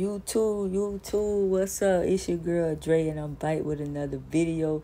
You too, you too. What's up? It's your girl Dre, and I'm back with another video.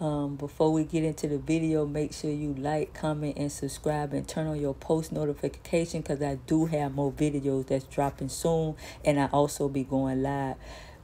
Um, before we get into the video, make sure you like, comment, and subscribe, and turn on your post notification because I do have more videos that's dropping soon, and I also be going live.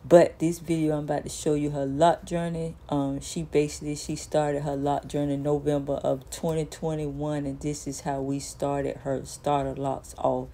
But this video, I'm about to show you her loc journey. Um, she basically she started her loc journey November of 2021, and this is how we started her starter locs off.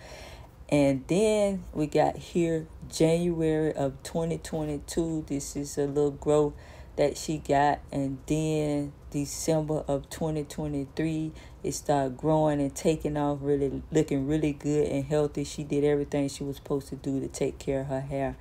And then we got here January of 2022. This is a little growth that she got. And then December of 2023, it started growing and taking off, really looking really good and healthy. She did everything she was supposed to do to take care of her hair.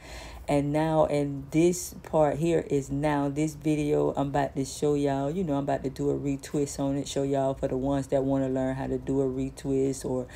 And now, and this part here is now this video. I'm about to show y'all, you know, I'm about to do a retwist on it. Show y'all for the ones that want to learn how to do a retwist or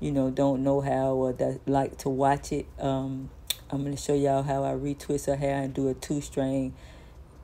you know, don't know how or that like to watch it, um, I'm going to show y'all how I retwist her hair and do a two-string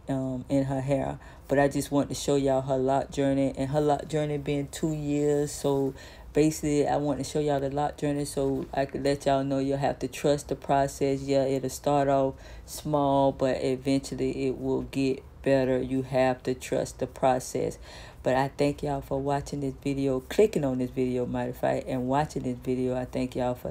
um, in her hair. But I just want to show y'all her loc journey. And her loc journey being two years. So basically, I want to show y'all the loc journey so I could let y'all know you'll have to trust the process. Yeah, it'll start off small, but eventually it will get better. You have to trust the process. But I thank y'all for watching this video, clicking on this video, matter of and watching this video. I thank y'all for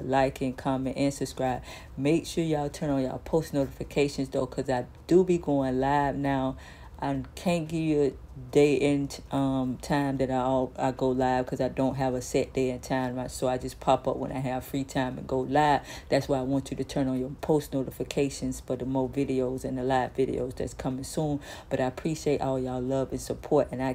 liking, comment, and subscribe. Make sure y'all turn on y'all post notifications, though, because I do be going live now I can't give you a day and um, time that I I go live because I don't have a set day and time. Right? So I just pop up when I have free time and go live. That's why I want you to turn on your post notifications for the more videos and the live videos that's coming soon. But I appreciate all y'all love and support, and I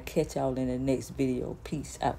catch y'all in the next video. Peace out.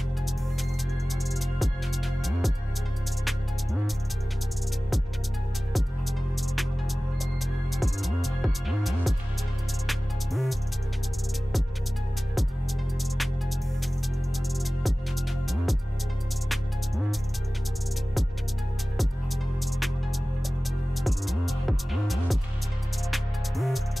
Bye.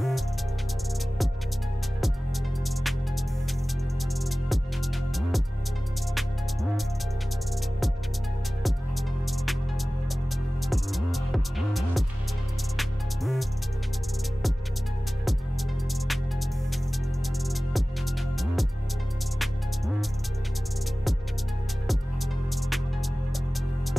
Bye.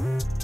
Bye.